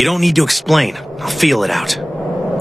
You don't need to explain. I'll feel it out.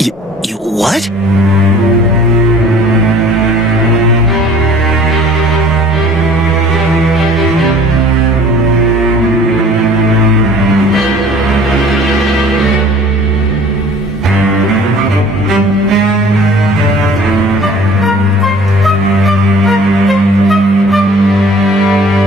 You, you what?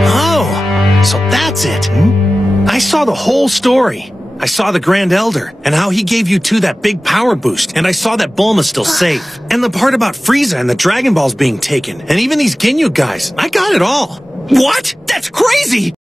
Oh, so that's it. Hmm? I saw the whole story. I saw the Grand Elder and how he gave you two that big power boost, and I saw that Bulma's still safe. And the part about Frieza and the Dragon Balls being taken, and even these Ginyu guys. I got it all. What? That's crazy!